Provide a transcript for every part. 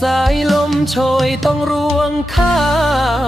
สายลมโชยต้องรวงข้า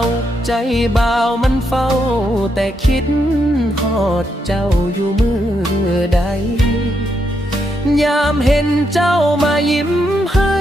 ว ใจบ่าวมันเฝ้า แต่คิดหอดเจ้าอยู่มือใด ยามเห็นเจ้ามายิ้มให้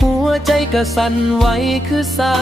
หัวใจก็สั่นไหวคือสา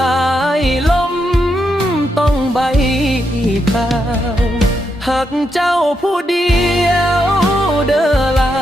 ยลมต้องใบพาวหักเจ้าผู้เดียวเด้อลา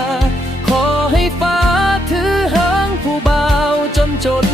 จนจน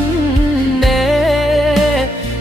แน่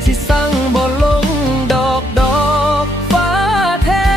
สิสั่งบ่ลงดอกดอกฟ้าแท้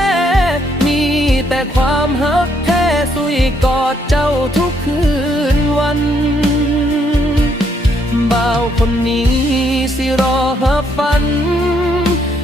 มีแต่ความหักแท้สุยกอดเจ้าทุกคืนวันบ่าวคนนี้สิรอหาฝัน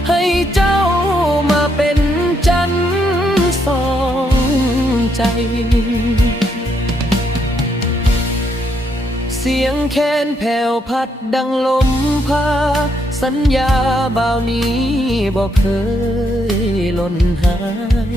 ให้เจ้ามาเป็นจันทร์สองใจ เสียงแค้นแผ่วพัดดังลมพา สัญญาบ่าวนี้บอกเคยหล่นหาย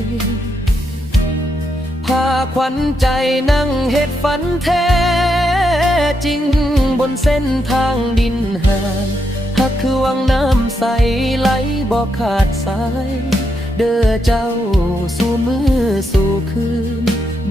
พาขวัญใจนั่งเฮ็ดฝันแท้จริงบนเส้นทางดินหางหักคือวังน้ำใสไหลบอกขาดสาย เด้อเจ้า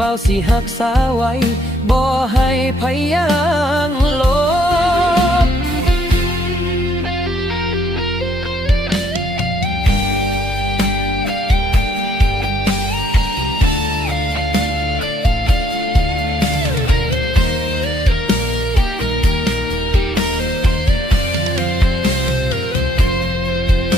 บาสิหักษาไว้บ่ให้พยางล